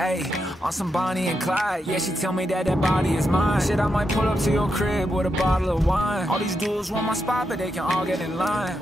Hey, on some Bonnie and Clyde. Yeah, she tell me that that body is mine. Shit, I might pull up to your crib with a bottle of wine. All these dudes want my spot, but they can all get in line.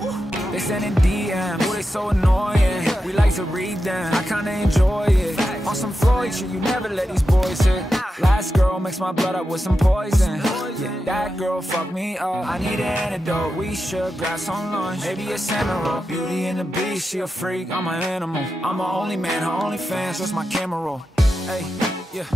They sending DMs, oh, they so annoying. We like to read them, I kinda enjoy it. On some Floyd shit, you never let these boys hit. Last girl mixed my blood up with some poison. Yeah, that girl fucked me up. I need an antidote. We should grab some lunch. Maybe a center Beauty and the Beast, she a freak. I'm an animal. I'm a only man, her only fans. What's my camera roll? Hey, yeah.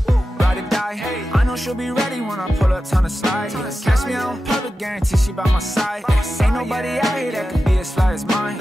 Ride or die. Hey, I know she'll be ready when I pull up, ton of slide. Catch me out on public, guarantee she by my side. Ain't nobody out here that could be as fly as mine.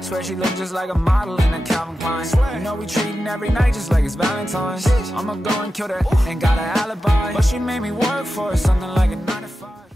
Swear she look just like a model in a Calvin Klein. You know we treating every night just like it's Valentine's. I'ma go and kill her, ain't got an alibi. But she made me work for her, something like a 9 to 5.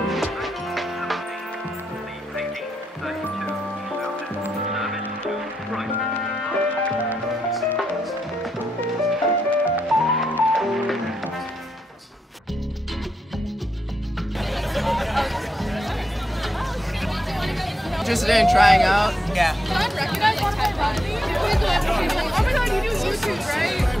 Interested in trying out? Yeah. God recognize one of my properties? Oh my god, you do YouTube, right?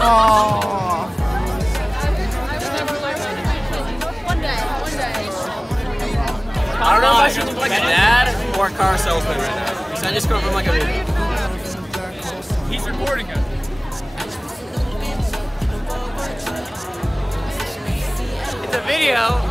Oh. I don't know if I should look like a dad or a car salesman right now. Because I just come from like a. He's recording it. It's a video.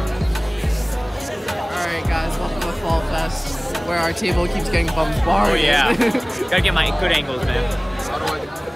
Alright guys, welcome to Fall Fest, where our table keeps getting bombarded. Oh yeah. Gotta get my good angles, man.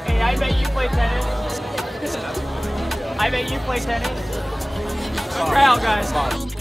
Hey, I bet you play tennis. I bet you play tennis. Try out, guys.